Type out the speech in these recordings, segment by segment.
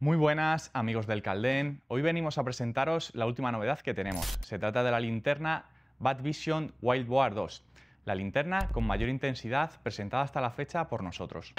Muy buenas amigos del Caldén, hoy venimos a presentaros la última novedad que tenemos. Se trata de la linterna Bad Vision Wild Boar 2, la linterna con mayor intensidad presentada hasta la fecha por nosotros.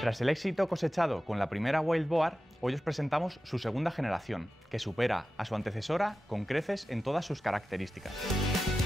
Tras el éxito cosechado con la primera Wild Boar, hoy os presentamos su segunda generación, que supera a su antecesora con creces en todas sus características.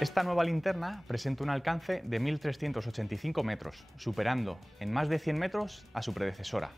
Esta nueva linterna presenta un alcance de 1.385 metros, superando en más de 100 metros a su predecesora.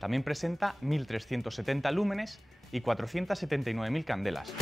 También presenta 1.370 lúmenes y 479.000 candelas.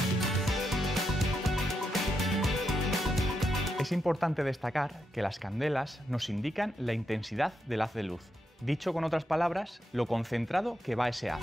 Es importante destacar que las candelas nos indican la intensidad del haz de luz, dicho con otras palabras, lo concentrado que va ese haz.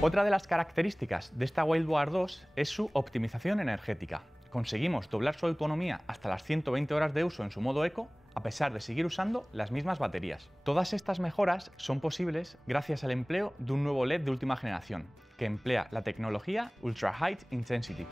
Otra de las características de esta Wildboard 2 es su optimización energética. Conseguimos doblar su autonomía hasta las 120 horas de uso en su modo eco, a pesar de seguir usando las mismas baterías. Todas estas mejoras son posibles gracias al empleo de un nuevo LED de última generación, que emplea la tecnología Ultra High Intensity.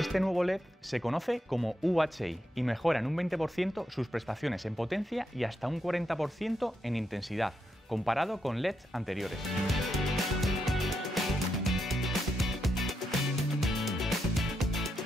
Este nuevo LED se conoce como UHI y mejora en un 20% sus prestaciones en potencia y hasta un 40% en intensidad, comparado con LEDs anteriores.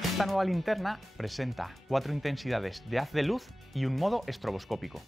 Esta nueva linterna presenta cuatro intensidades de haz de luz y un modo estroboscópico.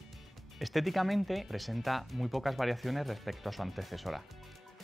Estéticamente presenta muy pocas variaciones respecto a su antecesora.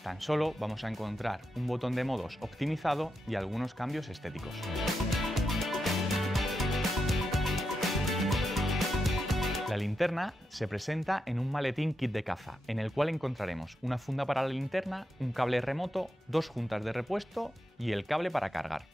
Tan solo vamos a encontrar un botón de modos optimizado y algunos cambios estéticos. La linterna se presenta en un maletín kit de caza, en el cual encontraremos una funda para la linterna, un cable remoto, dos juntas de repuesto y el cable para cargar.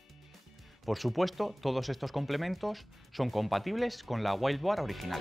Por supuesto, todos estos complementos son compatibles con la Wildboard original.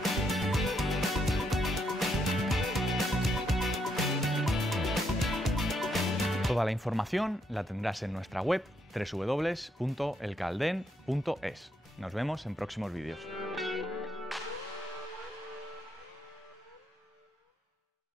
Toda la información la tendrás en nuestra web www.elcalden.es. Nos vemos en próximos vídeos.